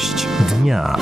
Gość dnia.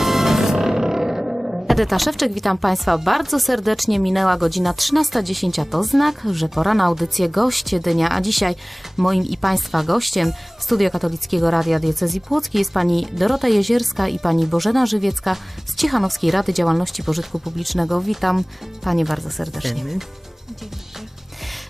Edyta Szewczyk, witam Państwa bardzo serdecznie. Minęła godzina 13.10, a to znak, że pora na audycję Goście Dnia. A dzisiaj moim i Państwa gościem w Studio Katolickiego Radia Diecezji Płockiej jest Pani Dorota Jezierska i Pani Bożena Żywiecka z Ciechanowskiej Rady Działalności Pożytku Publicznego. Witam Panie bardzo serdecznie.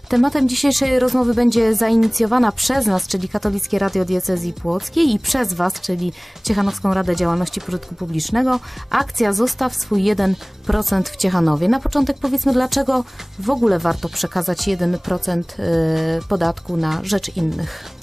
Tematem dzisiejszej rozmowy będzie zainicjowana przez nas, czyli Katolickie Radio Diecezji Płockiej i przez Was, czyli Ciechanowską Radę Działalności Pożytku Publicznego, akcja Zostaw swój 1% w Ciechanowie. Na początek powiedzmy, dlaczego w ogóle warto przekazać 1% y, podatku na rzecz innych.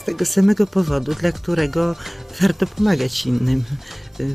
Z tego samego powodu, dla którego warto pomagać innym. Yy,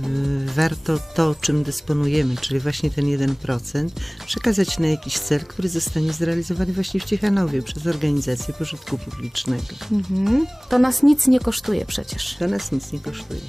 Warto to, czym dysponujemy, czyli właśnie ten 1%, przekazać na jakiś cel, który zostanie zrealizowany właśnie w Ciechanowie przez organizację pożytku publicznego. Mhm. To nas nic nie kosztuje przecież, To nas nic nie kosztuje.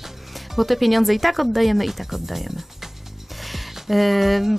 bo te pieniądze i tak oddajemy, i tak oddajemy.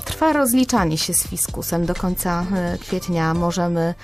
Trwa rozliczanie się z fiskusem. Do końca y, kwietnia możemy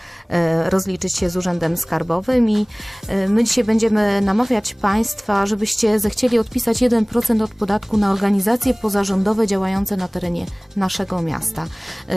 y, rozliczyć się z Urzędem Skarbowym i y, my dzisiaj będziemy namawiać Państwa, żebyście zechcieli odpisać 1% od podatku na organizacje pozarządowe działające na terenie naszego miasta.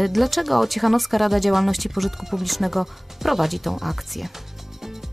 Dlaczego Ciechanowska Rada Działalności Pożytku Publicznego prowadzi tą akcję?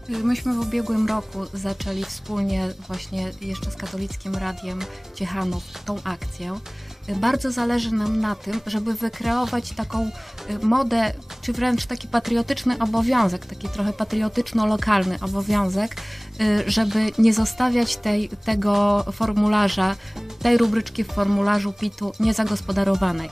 Myśmy w ubiegłym roku zaczęli wspólnie właśnie jeszcze z Katolickim Radiem Ciechanów tą akcję. Bardzo zależy nam na tym, żeby wykreować taką y, modę, czy wręcz taki patriotyczny obowiązek, taki trochę patriotyczno-lokalny obowiązek, y, żeby nie zostawiać tej, tego formularza, tej rubryczki w formularzu PIT-u niezagospodarowanej.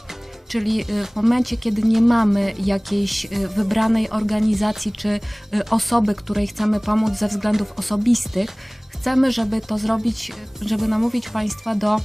Czyli y, w momencie, kiedy nie mamy jakiejś wybranej organizacji czy osoby, której chcemy pomóc ze względów osobistych, chcemy, żeby to zrobić, żeby namówić Państwa do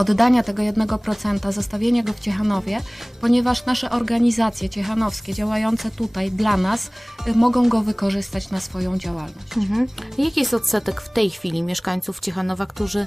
oddania tego 1%, zostawienia go w Ciechanowie, ponieważ nasze organizacje ciechanowskie działające tutaj dla nas y, mogą go wykorzystać na swoją działalność. Mhm. Jaki jest odsetek w tej chwili mieszkańców Ciechanowa, którzy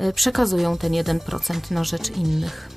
y, przekazują ten 1% na rzecz innych?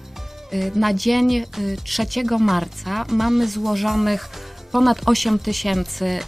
Y, Na dzień y, 3 marca mamy złożonych ponad 8 tysięcy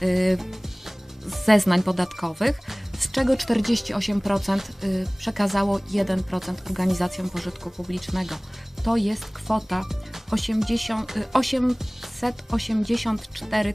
zeznań podatkowych, z czego 48% y, przekazało 1% organizacjom pożytku publicznego. To jest kwota 80, y, 884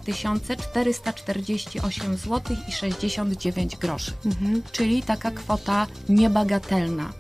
448 zł i 69 groszy Mhm. czyli taka kwota niebagatelna.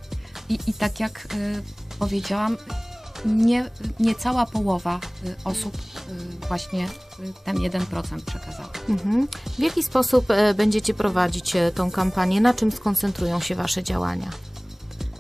I, i tak jak y, powiedziałam, nie, niecała połowa y, osób y, właśnie y, ten 1% przekazała. Mhm. W jaki sposób e, będziecie prowadzić e, tą kampanię? Na czym skoncentrują się Wasze działania?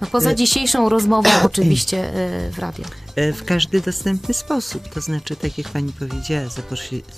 No, poza dzisiejszą rozmową oczywiście e, w radio. E, w każdy dostępny sposób. To znaczy, tak jak pani powiedziała, za,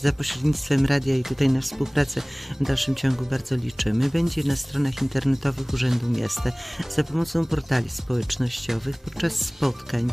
za pośrednictwem radia i tutaj na współpracę w dalszym ciągu bardzo liczymy. Będzie na stronach internetowych Urzędu Miasta, za pomocą portali społecznościowych, podczas spotkań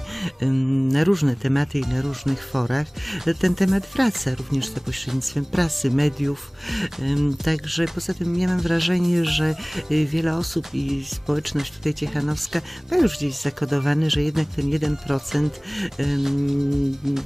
na różne tematy i na różnych forach. Ten temat wraca również za pośrednictwem prasy, mediów. Także poza tym ja mam wrażenie, że y, wiele osób i społeczność tutaj ciechanowska ma już gdzieś zakodowane, że jednak ten 1% ym,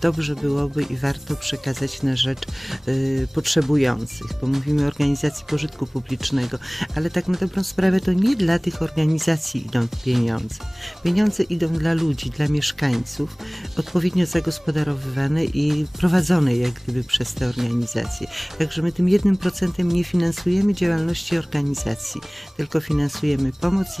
dobrze byłoby i warto przekazać na rzecz y, potrzebujących, bo mówimy o organizacji pożytku publicznego, ale tak na dobrą sprawę to nie dla tych organizacji idą pieniądze. Pieniądze idą dla ludzi, dla mieszkańców, odpowiednio zagospodarowywane i prowadzone jak gdyby przez te organizacje. Także my tym 1% nie finansujemy działalności organizacji, tylko finansujemy pomoc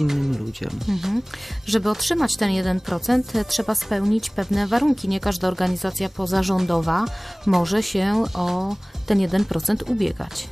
innym ludziom. Mhm. Żeby otrzymać ten 1%, e, trzeba spełnić pewne warunki. Nie każda organizacja pozarządowa może się o ten 1% ubiegać.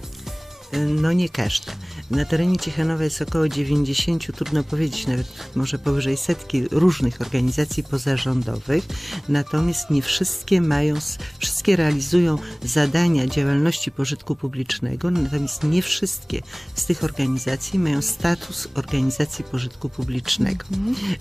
No nie każda. Na terenie Ciechanowa jest około 90, trudno powiedzieć, nawet może powyżej setki różnych organizacji pozarządowych, natomiast nie wszystkie mają, wszystkie realizują zadania działalności pożytku publicznego, natomiast nie wszystkie z tych organizacji mają status organizacji pożytku publicznego.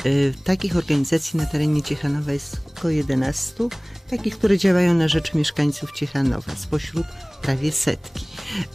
Y, Takich organizacji na terenie Ciechanowa jest około 11, takich, które działają na rzecz mieszkańców Ciechanowa, spośród prawie setki.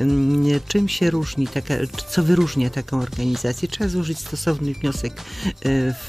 Ym, Czym się różni taka, co wyróżnia taką organizację. Trzeba złożyć stosowny wniosek y,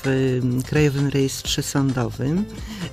w Krajowym Rejestrze Sądowym.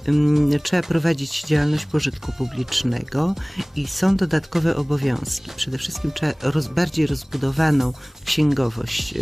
Ym, Trzeba prowadzić działalność pożytku publicznego i są dodatkowe obowiązki. Przede wszystkim trzeba roz, bardziej rozbudowaną księgowość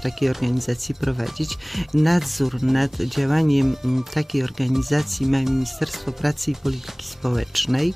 w takiej organizacji prowadzić. Nadzór nad działaniem takiej organizacji ma Ministerstwo Pracy i Polityki Społecznej.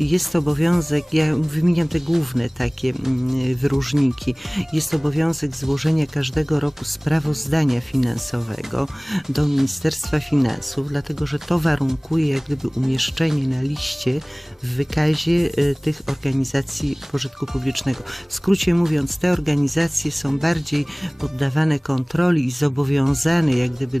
Jest obowiązek, ja wymieniam te główne takie mm, wyróżniki, jest obowiązek złożenia każdego roku sprawozdania finansowego do Ministerstwa Finansów, dlatego że to warunkuje jak gdyby umieszczenie na liście w wykazie y, tych organizacji pożytku publicznego. W skrócie mówiąc, te organizacje są bardziej poddawane kontroli i zobowiązane jak gdyby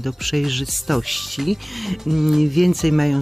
do przejrzystości, mm, więcej mają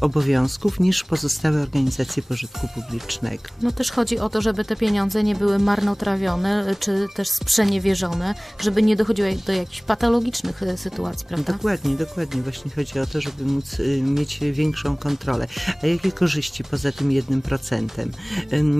obowiązków niż pozostałe organizacje pożytku publicznego. No też chodzi o to, żeby te pieniądze nie były marnotrawione, czy też sprzeniewierzone, żeby nie dochodziło do jakichś patologicznych y, sytuacji, prawda? Dokładnie, dokładnie. Właśnie chodzi o to, żeby móc y, mieć większą kontrolę. A jakie korzyści poza tym jednym procentem?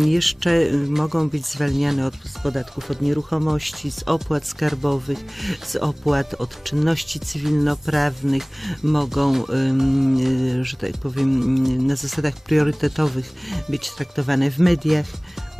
Jeszcze y, mogą być zwalniane od, podatków od nieruchomości, z opłat skarbowych, z opłat od czynności cywilnoprawnych, mogą, y, że tak powiem, na zasadach priorytetowych być traktowane w mediach.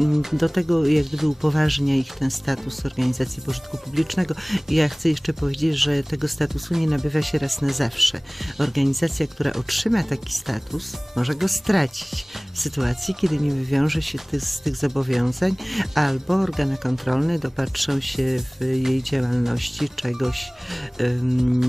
Ym, Do tego jak gdyby upoważnia ich ten status organizacji pożytku publicznego. I ja chcę jeszcze powiedzieć, że tego statusu nie nabywa się raz na zawsze. Organizacja, która otrzyma taki status, może go stracić w sytuacji, kiedy nie wywiąże się ty, z tych zobowiązań, albo organy kontrolne dopatrzą się w jej działalności czegoś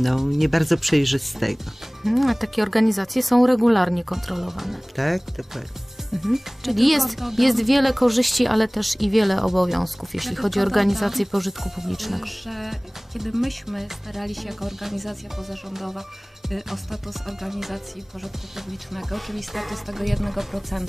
no, nie bardzo przejrzystego. Mhm, A takie organizacje są regularnie kontrolowane. Tak, dokładnie. Mhm. Czyli jest, jest wiele korzyści, ale też i wiele obowiązków, jeśli Ja chodzi o organizację dodam, pożytku publicznego. że kiedy myśmy starali się jako organizacja pozarządowa y, o status organizacji pożytku publicznego, czyli status tego 1%, y,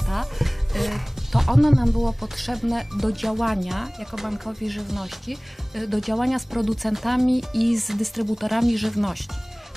to ono nam było potrzebne do działania jako bankowi żywności, y, do działania z producentami i z dystrybutorami żywności,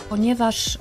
ponieważ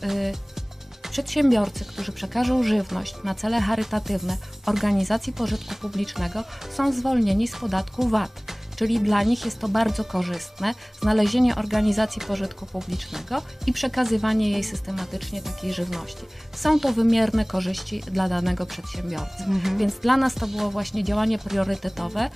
Przedsiębiorcy, którzy przekażą żywność na cele charytatywne organizacji pożytku publicznego, są zwolnieni z podatku VAT. Czyli dla nich jest to bardzo korzystne znalezienie organizacji pożytku publicznego i przekazywanie jej systematycznie takiej żywności. Są to wymierne korzyści dla danego przedsiębiorcy. Więc dla nas to było właśnie działanie priorytetowe,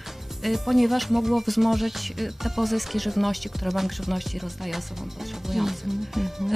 ponieważ mogło wzmożyć y, te pozyski żywności, które Bank Żywności rozdaje osobom potrzebującym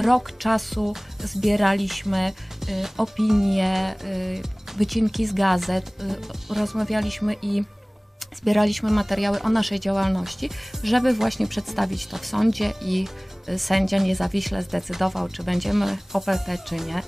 rok czasu zbieraliśmy y, opinie, y, wycinki z gazet, y, rozmawialiśmy i zbieraliśmy materiały o naszej działalności, żeby właśnie przedstawić to w sądzie i y, sędzia niezawiśle zdecydował, czy będziemy OPP, czy nie.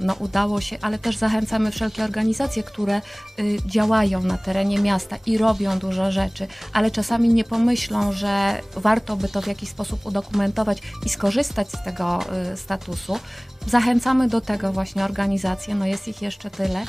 No udało się, ale też zachęcamy wszelkie organizacje, które y, działają na terenie miasta i robią dużo rzeczy, ale czasami nie pomyślą, że warto by to w jakiś sposób udokumentować i skorzystać z tego y, statusu. Zachęcamy do tego właśnie organizacje, no jest ich jeszcze tyle,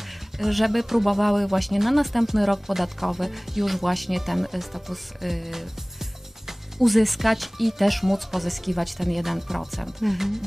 żeby próbowały właśnie na następny rok podatkowy już właśnie ten y, status y, uzyskać i też móc pozyskiwać ten 1%.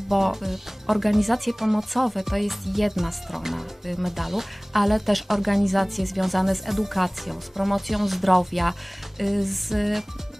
Bo y, organizacje pomocowe to jest jedna strona y, medalu, ale też organizacje związane z edukacją, z promocją zdrowia, y, z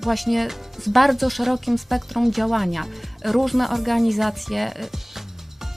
właśnie z bardzo szerokim spektrum działania. Różne organizacje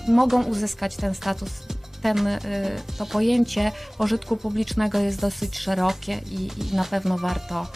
mogą uzyskać ten status. Ten, to pojęcie pożytku publicznego jest dosyć szerokie i, i na pewno warto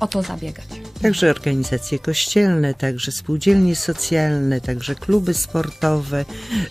o to zabiegać. Także organizacje kościelne, także spółdzielnie socjalne, także kluby sportowe.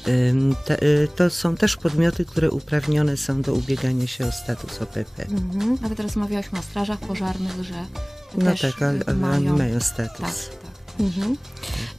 Y, To są też podmioty, które uprawnione są do ubiegania się o status OPP. Mhm. Nawet rozmawiałyśmy o strażach pożarnych, że No też tak, ale, ale mają, oni mają Tak, status. tak. Mhm.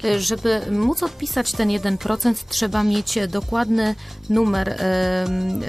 Y, Żeby móc odpisać ten 1%, trzeba mieć dokładny numer,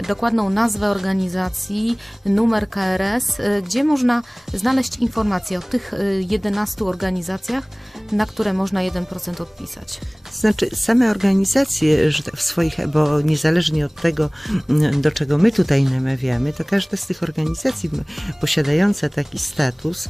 dokładną nazwę organizacji, numer KRS, y, gdzie można znaleźć informacje o tych y, 11 organizacjach, na które można 1% odpisać. Znaczy, same organizacje w swoich, bo niezależnie od tego, mm, do czego my tutaj namawiamy, to każda z tych organizacji posiadająca taki status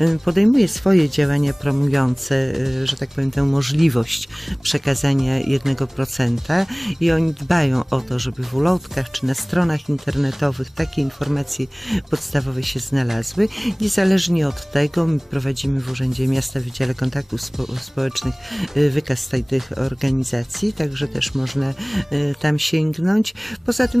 podejmuje swoje działania promujące, że tak powiem, tę możliwość przekazania 1% i oni dbają o to, żeby w ulotkach czy na stronach internetowych takie informacje podstawowe się znalazły. Niezależnie od tego my prowadzimy w Urzędzie Miasta w Wydziale Kontaktów Spo- Społecznych y, wykaz tych organizacji, także też można y, tam sięgnąć. Poza tym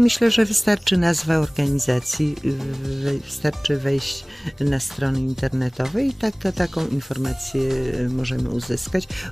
myślę, że wystarczy nazwa organizacji, y, wystarczy wejść na strony internetowe i tak, taką informację y, możemy uzyskać.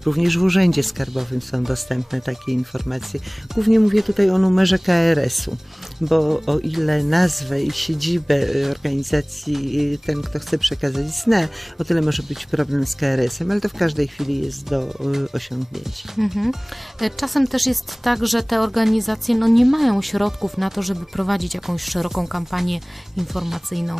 Również w Urzędzie Skarbowym są dostępne takie informacje. Głównie mówię tutaj o numerze KRS-u, bo o ile nazwę i siedzibę organizacji y, ten, kto chce przekazać zna, o tyle może być problem z KRS-em, ale to w każdej chwili jest do y, osiągnięcia. Mhm. E, Czasem też jest tak, że te organizacje no, nie mają środków na to, żeby prowadzić jakąś szeroką kampanię informacyjną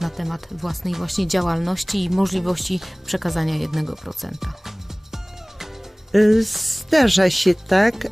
na temat własnej właśnie działalności i możliwości przekazania 1%. Y, Zdarza się tak,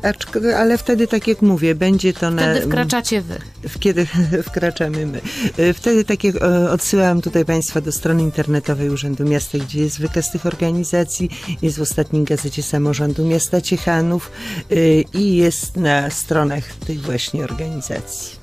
ale wtedy, tak jak mówię, będzie to na... Wtedy wkraczacie wy. kiedy wkraczamy my. Y, Wtedy, tak jak e, odsyłałam tutaj Państwa do strony internetowej Urzędu Miasta, gdzie jest wykaz tych organizacji, jest w ostatniej gazecie Samorządu Miasta Ciechanów y, i jest na stronach tych właśnie organizacji.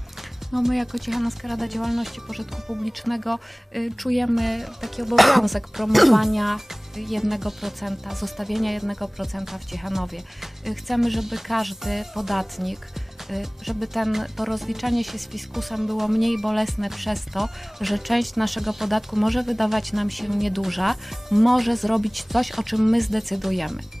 No my jako Ciechanowska Rada Działalności Pożytku Publicznego y, czujemy taki obowiązek promowania 1%, zostawienia 1% w Ciechanowie. Y, chcemy, żeby każdy podatnik, y, żeby ten, to rozliczanie się z fiskusem było mniej bolesne przez to, że część naszego podatku może wydawać nam się nieduża, może zrobić coś, o czym my zdecydujemy.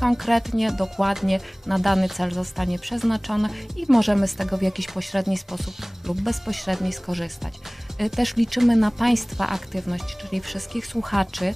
Konkretnie, dokładnie na dany cel zostanie przeznaczone i możemy z tego w jakiś pośredni sposób lub bezpośredni skorzystać. Y, Też liczymy na Państwa aktywność, czyli wszystkich słuchaczy,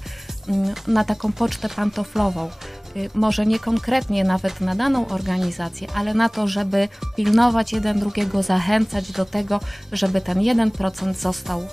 mm, na taką pocztę pantoflową. Y, Może nie konkretnie nawet na daną organizację, ale na to, żeby pilnować jeden drugiego, zachęcać do tego, żeby ten 1% został y,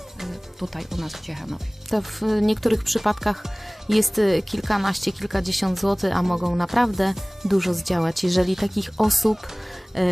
tutaj u nas w Ciechanowie. To w niektórych przypadkach jest y, kilkanaście, kilkadziesiąt złotych, a mogą naprawdę dużo zdziałać, jeżeli takich osób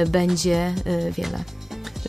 będzie wiele.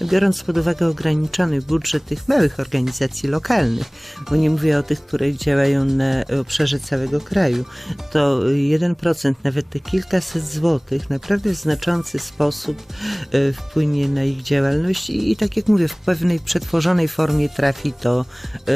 Biorąc pod uwagę ograniczony budżet tych małych organizacji lokalnych, bo nie mówię o tych, które działają na obszarze całego kraju, to 1%, nawet te kilkaset złotych, naprawdę w znaczący sposób e, wpłynie na ich działalność i, i tak jak mówię, w pewnej przetworzonej formie trafi to e,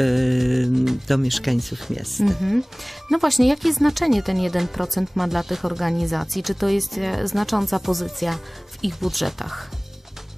do mieszkańców miasta. Mhm. No właśnie, jakie znaczenie ten 1% ma dla tych organizacji? Czy to jest e, znacząca pozycja w ich budżetach?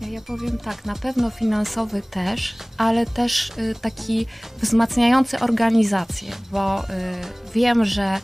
Ja, powiem tak, na pewno finansowy też, ale też y, taki wzmacniający organizację, bo y, wiem, że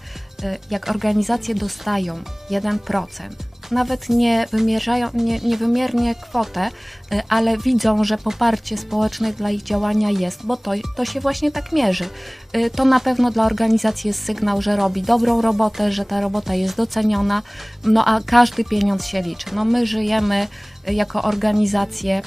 y, jak organizacje dostają 1%, nawet nie wymierzają, nie, niewymiernie kwotę, y, ale widzą, że poparcie społeczne dla ich działania jest, bo to, to się właśnie tak mierzy. Y, To na pewno dla organizacji jest sygnał, że robi dobrą robotę, że ta robota jest doceniona, no a każdy pieniądz się liczy. No my żyjemy y, jako organizacje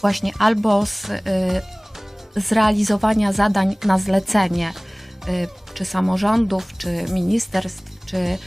właśnie albo z, y, z realizowania zadań na zlecenie, czy samorządów, czy ministerstw, czy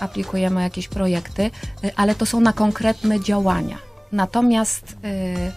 aplikujemy jakieś projekty, y, ale to są na konkretne działania. Natomiast y,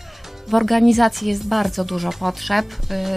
w organizacji jest bardzo dużo potrzeb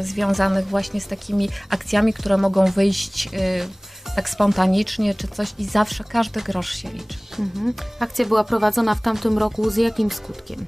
y, związanych właśnie z takimi akcjami, które mogą wyjść y, tak spontanicznie czy coś i zawsze każdy grosz się liczy. Mhm. Akcja była prowadzona w tamtym roku z jakim skutkiem?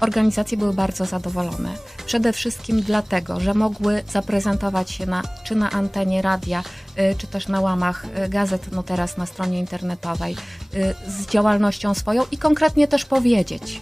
Organizacje były bardzo zadowolone. Przede wszystkim dlatego, że mogły zaprezentować się na, czy na antenie radia, y, czy też na łamach y, gazet, no teraz na stronie internetowej, y, z działalnością swoją i konkretnie też powiedzieć,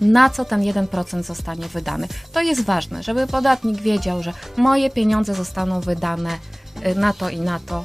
na co ten 1% zostanie wydany. To jest ważne, żeby podatnik wiedział, że moje pieniądze zostaną wydane na to i na to.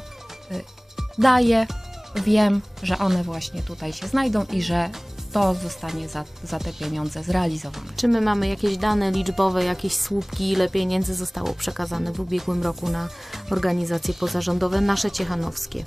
Daję, wiem, że one właśnie tutaj się znajdą i że to zostanie za, za te pieniądze zrealizowane. Czy my mamy jakieś dane liczbowe, jakieś słupki, ile pieniędzy zostało przekazane w ubiegłym roku na organizacje pozarządowe, nasze ciechanowskie?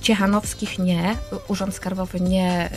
Ciechanowskich nie, Urząd Skarbowy nie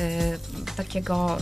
y, takiego,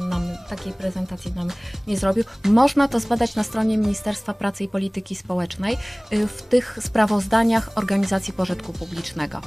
y, nam, takiej prezentacji nam nie zrobił. Można to zbadać na stronie Ministerstwa Pracy i Polityki Społecznej y, w tych sprawozdaniach organizacji pożytku publicznego.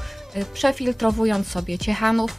Przefiltrowując sobie Ciechanów,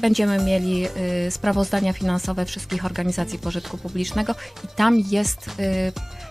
będziemy mieli sprawozdania finansowe wszystkich organizacji pożytku publicznego i tam jest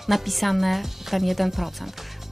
napisane ten 1%.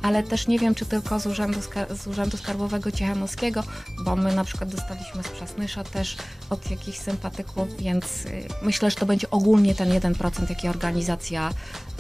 Ale też nie wiem, czy tylko z Urzędu, Skar- z Urzędu Skarbowego Ciechanowskiego, bo my na przykład dostaliśmy z Przasnysza też od jakichś sympatyków, więc y, myślę, że to będzie ogólnie ten 1%, jaki organizacja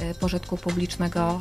y, pożytku publicznego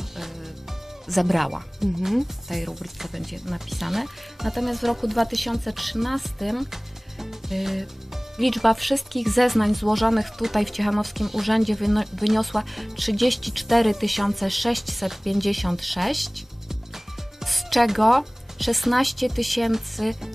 y, zebrała Mhm. w tej rubryce będzie napisane. Natomiast w roku 2013 y, liczba wszystkich zeznań złożonych tutaj w Ciechanowskim Urzędzie wyniosła 34 656, z czego 16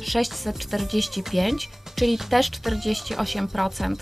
645, czyli też 48%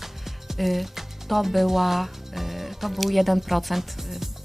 y, to, była, y, to był 1%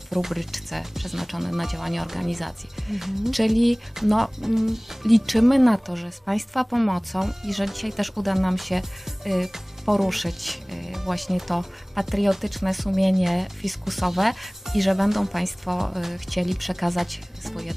w rubryczce przeznaczony na działanie organizacji. Czyli no, mm, liczymy na to, że z Państwa pomocą i że dzisiaj też uda nam się y, poruszyć y, właśnie to patriotyczne sumienie fiskusowe i że będą Państwo y, chcieli przekazać swój 1%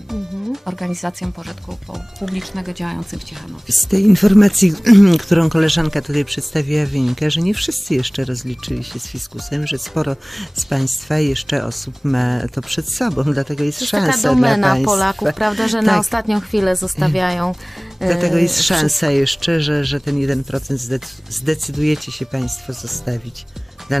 Mhm. organizacjom pożytku pu- publicznego działającym w Ciechanowie. Z tej informacji, którą koleżanka tutaj przedstawiła, wynika, że nie wszyscy jeszcze rozliczyli się z fiskusem, że sporo z Państwa jeszcze osób ma to przed sobą, dlatego jest, To jest szansa taka dla domena Państwa. Polaków, prawda, że na Tak. ostatnią chwilę zostawiają. Dlatego jest wszystko. szansa jeszcze, że, że ten 1% zdec- zdecydujecie się Państwo zostawić dla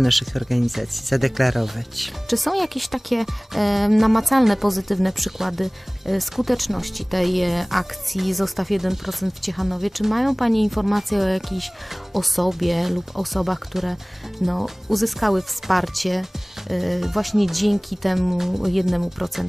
naszych organizacji, zadeklarować. Czy są jakieś takie e, namacalne, pozytywne przykłady e, skuteczności tej e, akcji Zostaw 1% w Ciechanowie? Czy mają Panie informacje o jakiejś osobie lub osobach, które no, uzyskały wsparcie e, właśnie dzięki temu 1%?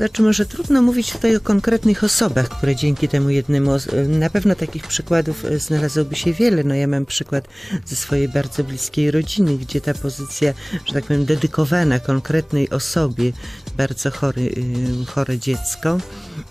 Znaczy, może trudno mówić tutaj o konkretnych osobach, które dzięki temu jednemu, na pewno takich przykładów e, znalazłoby się wiele. No ja mam przykład ze swojej bardzo bliskiej rodziny, gdzie ta pozycja, że tak powiem, dedykowana konkretnej osobie, bardzo chory, y, chore dziecko,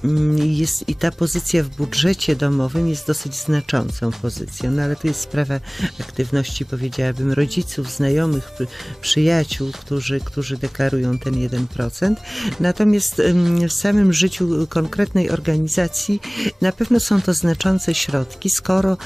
mm, jest i ta pozycja w budżecie domowym jest dosyć znaczącą pozycją, no ale to jest sprawa aktywności, powiedziałabym, rodziców, znajomych, przy- przyjaciół, którzy, którzy deklarują ten 1%. Natomiast w samym życiu konkretnej organizacji na pewno są to znaczące środki, skoro,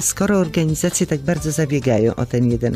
skoro organizacje tak bardzo zabiegają o ten 1%.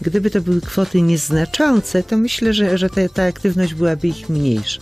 Gdyby to były kwoty nieznaczące, to myślę, że, że ta, ta aktywność byłaby ich mniejsza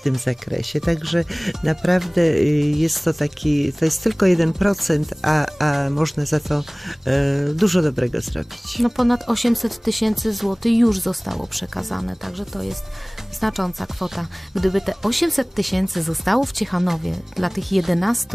w tym zakresie. Także naprawdę y, jest to taki, to jest tylko 1%, a, a można za to e, dużo dobrego zrobić. No ponad 800 tysięcy złotych już zostało przekazane, także to jest znacząca kwota. Gdyby te 800 tysięcy zostało w Ciechanowie dla tych 11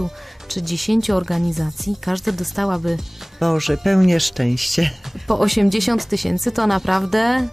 czy 10 organizacji, każda dostałaby Boże, pełnia szczęście. po 80 tysięcy, to naprawdę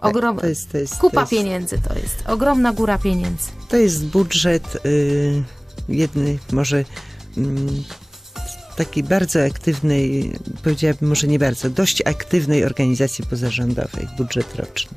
ogrom... To jest, to jest, kupa jest, pieniędzy to jest. Ogromna góra pieniędzy. To jest budżet y, jednej, może mm, takiej bardzo aktywnej, powiedziałabym może nie bardzo, dość aktywnej organizacji pozarządowej, budżet roczny.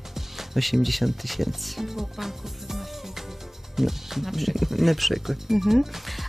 80 tysięcy. Dwóch banków żywności No, na przykład. na przykład. Mhm.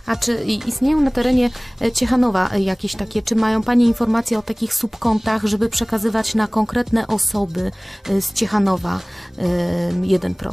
A czy istnieją na terenie e, Ciechanowa e, jakieś takie, czy mają Panie informacje o takich subkontach, żeby przekazywać na konkretne osoby e, z Ciechanowa e, 1%?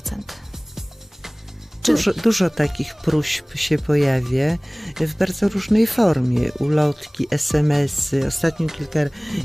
Dużo, dużo takich próśb się pojawia w bardzo różnej formie. Ulotki, SMS-y. Ostatnio kilka,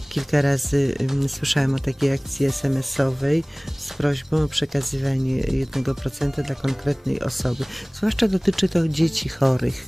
kilka razy ym, słyszałem o takiej akcji SMS-owej z prośbą o przekazywanie 1% dla konkretnej osoby. Zwłaszcza dotyczy to dzieci chorych,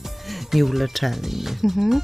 nieuleczalnie. mhm.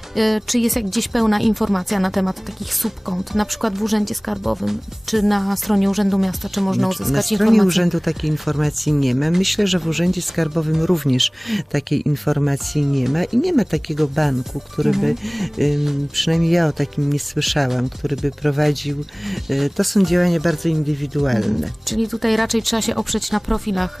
E, czy jest jak gdzieś pełna informacja na temat takich subkont, na przykład w Urzędzie Skarbowym, czy na stronie Urzędu Miasta, czy można Znaczy, uzyskać Na stronie informacje? urzędu takiej informacji nie ma. Myślę, że w urzędzie skarbowym również takiej informacji nie ma i nie ma takiego banku, który by, ym, przynajmniej ja o takim nie słyszałam, który by prowadził. Y, to są działania bardzo indywidualne. Czyli tutaj raczej trzeba się oprzeć na profilach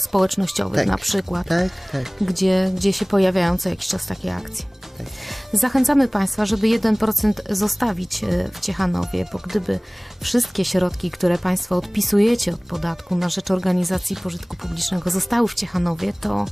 społecznościowych Tak. na przykład. Tak, tak. gdzie, gdzie się pojawiają co jakiś czas takie akcje. Zachęcamy Państwa, żeby 1% zostawić e, w Ciechanowie, bo gdyby wszystkie środki, które Państwo odpisujecie od podatku na rzecz organizacji pożytku publicznego zostały w Ciechanowie, to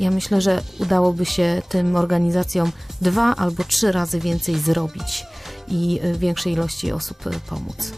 ja myślę, że udałoby się tym organizacjom dwa albo trzy razy więcej zrobić i e, większej ilości osób e, pomóc.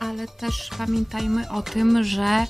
ale też pamiętajmy o tym, że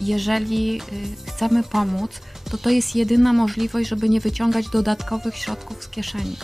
jeżeli chcemy pomóc, to to jest jedyna możliwość, żeby nie wyciągać dodatkowych środków z kieszeni.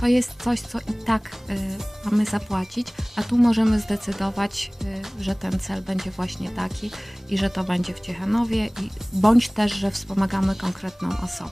to jest coś, co i tak y, mamy zapłacić, a tu możemy zdecydować, y, że ten cel będzie właśnie taki i że to będzie w Ciechanowie, i, bądź też, że wspomagamy konkretną osobę.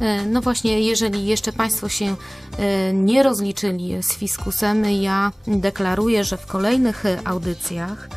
E, No właśnie, jeżeli jeszcze Państwo się e, nie rozliczyli z fiskusem, ja deklaruję, że w kolejnych audycjach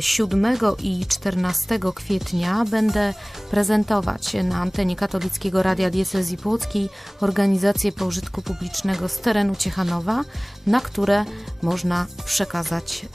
7 i 14 kwietnia będę prezentować na antenie Katolickiego Radia Diecezji Płockiej organizacje pożytku publicznego z terenu Ciechanowa, na które można przekazać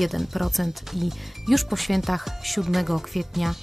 e, 1% i już po świętach 7 kwietnia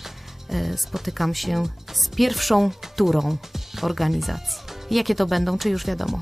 e, spotykam się z pierwszą turą organizacji. Jakie to będą, czy już wiadomo?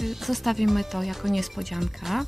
Y, Zostawimy to jako niespodzianka.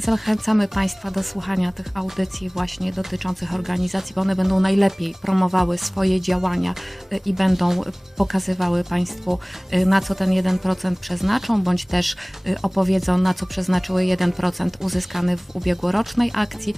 Zachęcamy Państwa do słuchania tych audycji właśnie dotyczących organizacji, bo one będą najlepiej promowały swoje działania y, i będą pokazywały Państwu, y, na co ten 1% przeznaczą, bądź też y, opowiedzą, na co przeznaczyły 1% uzyskany w ubiegłorocznej akcji.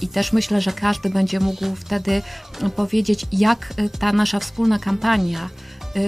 I też myślę, że każdy będzie mógł wtedy powiedzieć, jak ta nasza wspólna kampania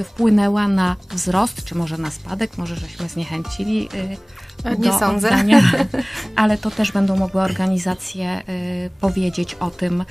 wpłynęła na wzrost, czy może na spadek, może żeśmy zniechęcili y, Nie do sądzę. oddania, ale to też będą mogły organizacje y, powiedzieć o tym y,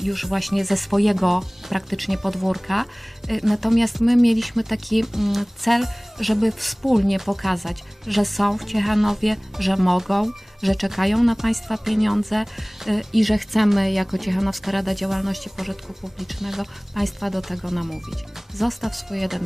już właśnie ze swojego praktycznie podwórka. Y, natomiast my mieliśmy taki mm, cel, żeby wspólnie pokazać, że są w Ciechanowie, że mogą, że czekają na Państwa pieniądze y, i że chcemy jako Ciechanowska Rada Działalności Pożytku Publicznego Państwa do tego namówić. Zostaw swój 1%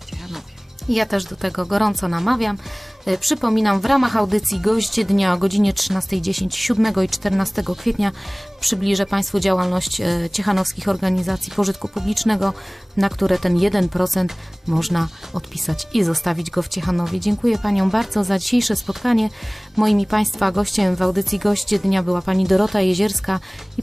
w Ciechanowie. Ja też do tego gorąco namawiam. E, Przypominam, w ramach audycji Goście Dnia o godzinie 13.10 7 i 14 kwietnia przybliżę Państwu działalność e, ciechanowskich organizacji pożytku publicznego, na które ten 1% można odpisać i zostawić go w Ciechanowie. Dziękuję Paniom bardzo za dzisiejsze spotkanie. Moim i Państwa gościem w audycji Goście Dnia była Pani Dorota Jezierska i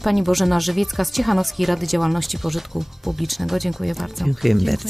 Pani Bożena Żywiecka z Ciechanowskiej Rady Działalności Pożytku Publicznego. Dziękuję bardzo. Dziękujemy bardzo.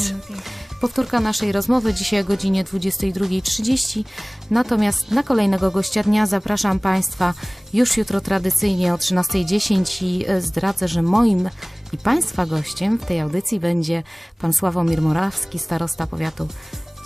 Powtórka naszej rozmowy dzisiaj o godzinie 22.30. Natomiast na kolejnego gościa dnia zapraszam Państwa już jutro tradycyjnie o 13.10 i e, zdradzę, że moim i Państwa gościem w tej audycji będzie Pan Sławomir Morawski, starosta powiatu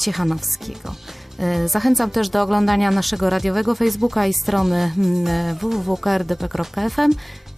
ciechanowskiego. E, Zachęcam też do oglądania naszego radiowego Facebooka i strony mm, www.krdp.fm,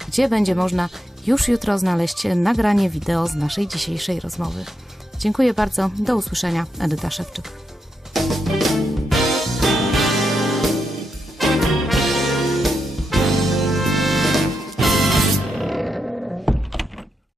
gdzie będzie można już jutro znaleźć nagranie wideo z naszej dzisiejszej rozmowy. Dziękuję bardzo. Do usłyszenia. Edyta Szewczyk.